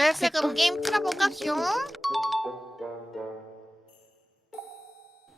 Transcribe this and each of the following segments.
슬슬금 게임 틀어볼까쇼?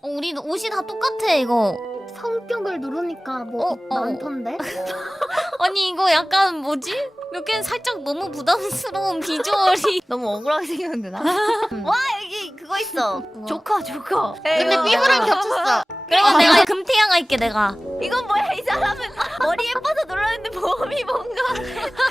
어, 우리 옷이 다 똑같아 이거. 성격을 누르니까 뭐 어, 어. 많던데? 아니 이거 약간 뭐지? 이렇게 살짝 너무 부담스러운 비주얼이. 너무 억울하게 생겼는데 나. 와 여기 그거 있어. 우와. 조커 조커. 근데. 피부랑 겹쳤어. 그러니까 내가 금태양 할게 내가. 이건 뭐야 이 사람은 머리 예뻐서 눌렀는데 몸이 뭔가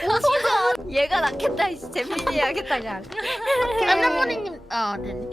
옷이가 얘가 낫겠다 이 재민이 해야겠다 그냥. 깜짝머리님, 아, 네네.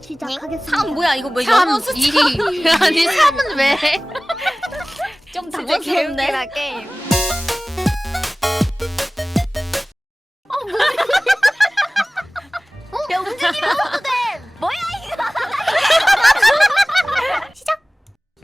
시작하겠습니다. 3 뭐야 이거 뭐 3, 영어 숫자 1위. 아니, 3은 왜? 좀 진짜 당황스럽네. 개웃기다 게임. 어 뭐야? 야 움직이면 어도 돼. 뭐야?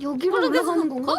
여기로 올라가는 건가?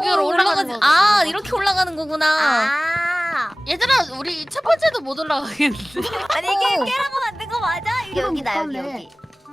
아 이렇게 올라가는 거구나. 아 얘들아, 우리 첫 번째도 못 올라가겠는데. 아니 이게 깨라고 만든 거 맞아? 이건 여기다 여기 가네. 여기.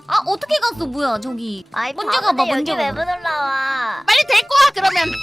아 어떻게 갔어 뭐야 저기. 아이 먼저 바보네, 가봐, 먼저 여기 가봐. 못 올라와? 빨리 데리고 와, 그러면.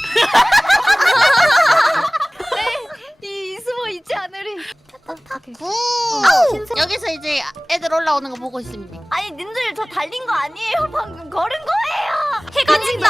이 이수모 잊지 않으리. 구. 여기서 이제 애들 올라오는 거 보고 있습니다. 아니 님들 저 달린 거 아니에요? 방금 걸은 거예요. 해가 진다.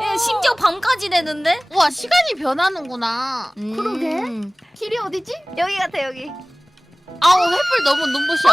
예, 심지어 밤까지 되는데. 우와, 시간이 변하는구나. 음. 길이 어디지? 여기 같아 여기. 아우, 횃불 너무 눈부셔.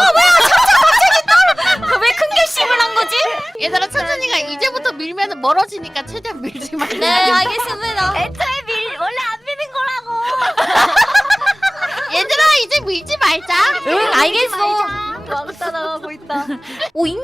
왜 큰 결심을 한 거지? 얘들아, 천천히가 이제부터 밀면 멀어지니까 최대한 밀지 말자. 네 알겠습니다. 애초에 밀 원래 안 미는 거라고. 밀지 말자. 응 알겠어. 왕따 나가고 있다. 오잉?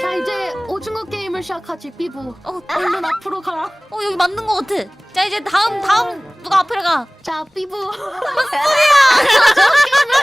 자 이제 오징어 게임을 시작하지 삐부. 어, 얼른 앞으로 가라. 어 여기 맞는 거 같아. 자 이제 다음 다음 누가 앞으로 가. 자 삐부.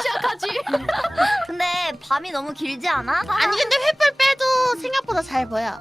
시작하지. 근데 밤이 너무 길지 않아? 아니, 근데 횃불 빼도 생각보다 잘 보여.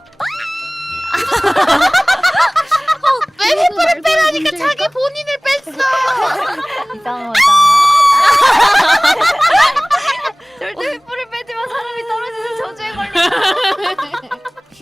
왜 횃불을 빼라니까 자기 본인을 뺐어. 이상하다. 절대 횃불을 빼지만 사람이 떨어지는 저주에 걸린다.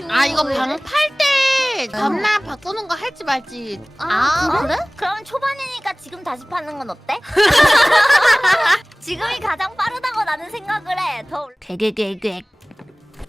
아 이거 방팔 때 밤낮 바꾸는 거 할지 말지. 아 그래? 그럼 초반이니까 지금 다시 파는 건 어때? 지금이 가장 빠르다고 나는 생각을 해. 더 개개개개.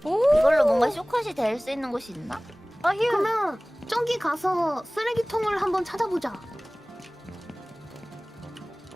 오. 이걸로 뭔가 쇼컷이 될 수 있는 곳이 있나? 어휴. 그러면 저기 가서 쓰레기통을 한번 찾아보자.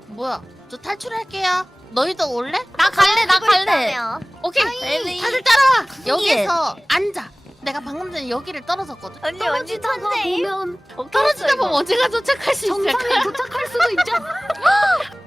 뭐야? 저 탈출할게요. 너희도 올래? 나 갈래 나 갈래. 오케이. 엘리. 다들 따라와. 예. 여기서 앉아. 내가 방금 전에 여기를 떨어졌거든. 언니 언니 떨어지다가 천재임? 보면 떨어지다 보면 언제가 도착할 수 있을까? 정상에 도착할 수도 있잖아.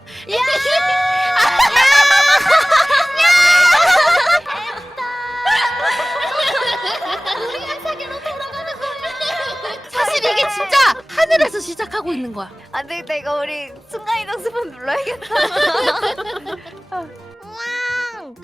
사실 이게 진짜 하늘에서 시작하고 있는 거야. 안 되겠다 이거 우리 순간 이동 스폰 눌러야겠다.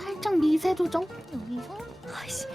살짝 미세 조정. 여기서? 아이씨.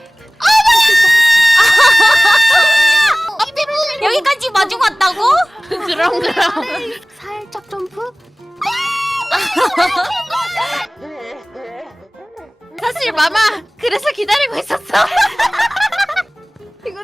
여기까지 마중 왔다고? 그럼 그럼. 살짝 점프. 사실 마마 그래서 기다리고 있었어.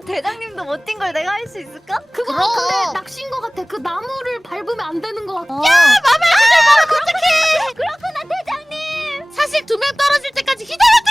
대장님도 못뛴 걸 내가 할 수 있을까? 그거 그럼. 근데 낚시인 것 같아. 그 나무를 밟으면 안 되는 것 같아. 어. 그렇구나 대장님. 사실 두 명 떨어질 때까지 기다렸다.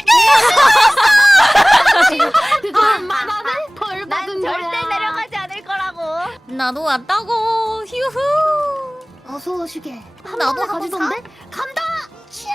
그걸 말하네. 벌난 받은 거야. 절대 내려가지 않을 거라고. 나도 왔다고. 휴후. 어서 오시게. 한 나도 번에 한번 가지던데? 간다. 차.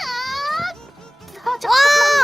자, 와.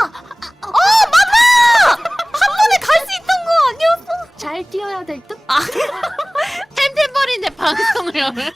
어 맞다. 한 번에 갈 수 있던 거 아니었어? 잘 뛰어야 될 듯. 아 템템버린데 방송을. 뭐라고?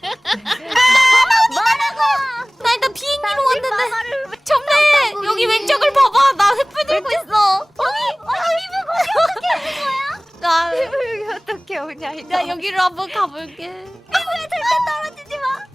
나 일단 비행기로 왔는데. 점네 여기 왼쪽을 봐봐. 나 횃불 들고 있어. 여기. 나, 여기 어떻게 오냐 이거. 나 여기로 한번 가볼게. 절대 떨어지지 마.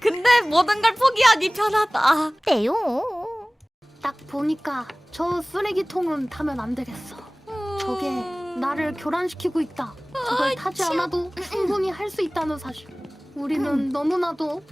근데 모든 걸 포기하니 편하다. 네요. 딱 보니까 저 쓰레기통은 타면 안 되겠어. 저게 나를 교란시키고 있다. 저걸 타지 않아도 충분히 할 수 있다는 사실. 우리는 너무나도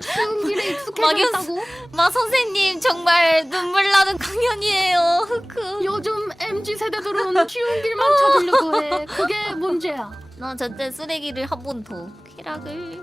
쉬운 길에 있다고. 마 선생님 정말 눈물 나는 강연이에요. 흑흑. 요즘 MZ 세대들은 쉬운 길만 찾으려고 해. 그게 문제야. 나 저때 쓰레기를 한 번 더. 쾌락을.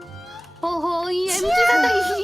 어허 MZ 세대 어째서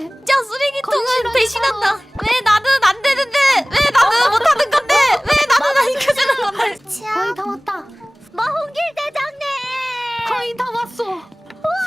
돼. 진짜 쓰레기통은 배신한다 왜 나는 안 되는데 왜 나는 못하는 건데 왜 나는 안 익혀주는 건데 거의 다 왔다. 마홍길 대장님 거의 다 왔어.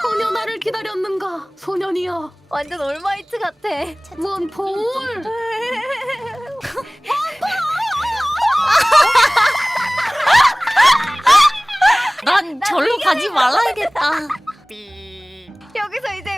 소녀 나를 기다렸는가? 소년이여. 완전 올마이트 같아 뭔 볼? 난 절로 가지 말아야겠다 여기서 이제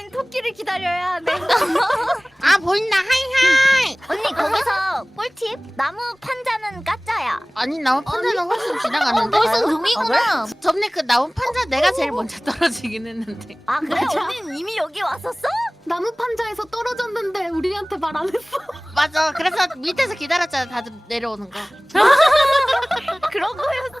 토끼를 기다려야 돼아 보인다 하이하이. 언니 거기서 꿀팁? 나무 판자는 까짜야. 아니 나무 판자는 훨씬 지나갔는데? 벌써 종이구나. 전에 그 나무 판자 내가 제일 먼저 떨어지긴 했는데. 아 그래? 맞아. 언니는 이미 여기 왔었어? 나무 판자에서 떨어졌는데 우리한테 말 안 했어. 맞아. 그래서 밑에서 기다렸잖아. 다들 내려오는 거. 그런 거였어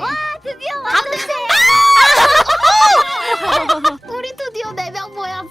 와 드디어 왔는데 우리 드디어 네 명 모였어.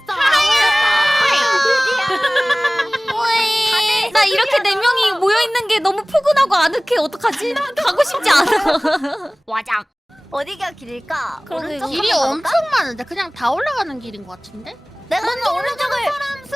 오이. 나 이렇게 네 명이 모여 있는 게 너무 포근하고 아늑해. 어떡하지? 가고 싶지 않아. 와장. 어디가 길일까? 그러게, 오른쪽 길이 한번 엄청? 많은데 그냥 다 올라가는 길인 것 같은데? 내가 먼저 오른쪽을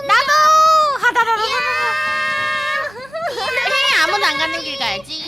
나도 하다라라. 해 아무도 안 가는 길 가야지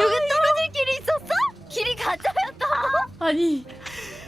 여기 떨어질 길이 있었어? 길이 가짜였다 아니.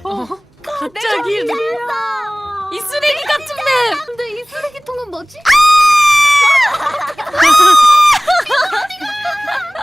어? 갑자기 짜였어 이 쓰레기 같은 맵. 근데 이 쓰레기통은 뭐지?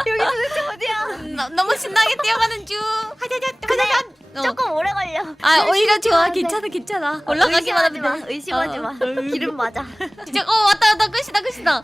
여기 도대체 어디야? 너, 너무 신나게 뛰어가는 중. 하자자. 하자자. 어. 조금 오래 걸려 아 오히려 좋아. 네. 괜찮아 괜찮아. 올라가기만 의심하지 하면 돼. 의심하지 어. 마 길은 맞아 이제 어 왔다 왔다 끝이다 끝이다.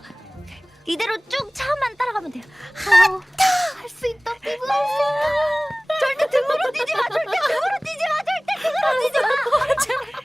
이대로 쭉 차만 따라가면 돼요 할수 있다. 피부 할수 있다. 절대 등으로 뛰지 마 절대 등으로 뛰지 마 절대 등으로 뛰지 마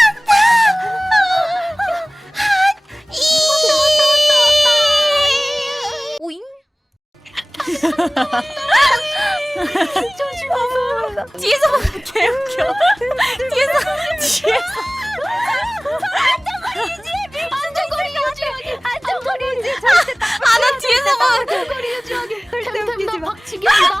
템템 너 박치기 한다.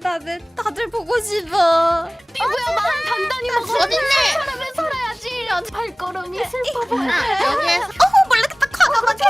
나는 다들 보고 싶어. 피부야 마음 단단히 먹어. 어딨네? 사람은 살아야지. 발걸음이 슬퍼 보여. 아, 여기에서 어 몰랐겠다 과감하게.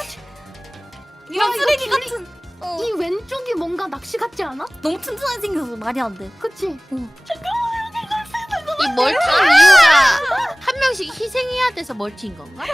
이런 이거 쓰레기 길이- 같은. 어. 이 왼쪽이 뭔가 낚시 같지 않아? 너무 튼튼하게 생겨서 말이 안 돼. 그치? 이 멀티인 이유가 한 명씩 희생해야 돼서 멀티인 건가?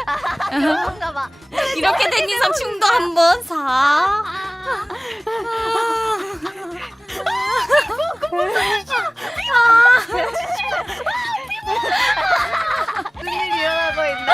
그런가 봐 이렇게 된 이상 춤도 한번 사. 무슨 일 일어나고 있나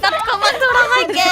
나 그만 돌아갈게.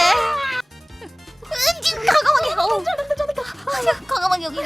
지금 과감하게. 어우. 아휴, 과감하게 여기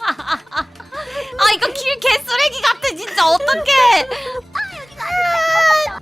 아. 아 이거 길 개쓰레기 같아 진짜 어떡해.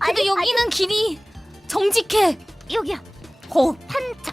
근데 여기는 길이 정직해. 여기야 어,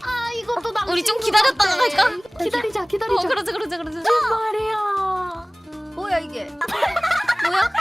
아 이것도 낚시. 우리 좀 기다렸다가 갈까? 기다리자 기다리자. 어 그러자 그러자 그러자. 말이야. 뭐야 이게 뭐야?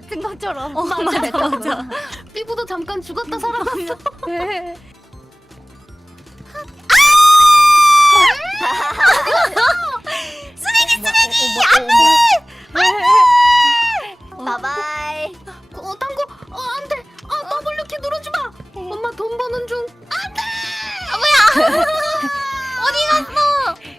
뱉은 것처럼. 어 맞아 맞아. 삐부도 잠깐 죽었다 살아났어. 쓰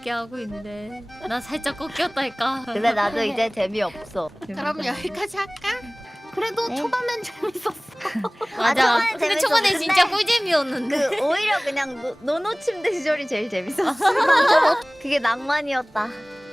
다들 재밌게 하고 있는데 나 살짝 꺾였달까 근데 나도 이제 재미없어. 그럼 여기까지 할까? 그래도 네. 초반엔 재밌었어 맞아 초반에 근데 초반에 재밌었는데 진짜 꿀잼이었는데 그 오히려 그냥 노, 노노 침대 시절이 제일 재밌었어. 그게 낭만이었다.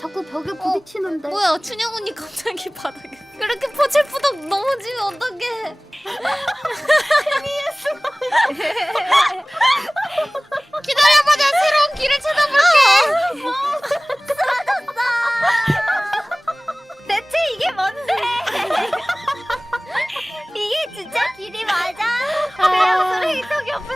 자꾸 벽에 부딪히는데 뭐야 춘영 언니 갑자기 바닥에 그렇게 포질푸덕 넘어지면 어떡해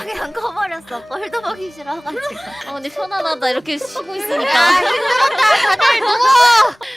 떨어지자마자 그냥 꺼버렸어. 꼴도 보기 싫어가지고. 아 근데 편안하다 이렇게 쉬고 아, 있으니까 힘들었다. 다들 누워.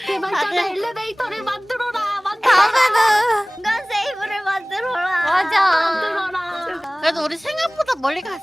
개발자가 엘리베이터를 만들어라 만들어라 다음에는 중간 세이브를 만들어라. 맞아 만들어라 그래도 우리 생각보다 멀리 갔어.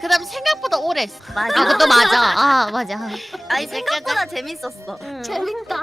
그 다음 생각보다 오래 했어. 맞아. 아 그것도 맞아 아 맞아 아니 생각보다 재밌었어. 재밌다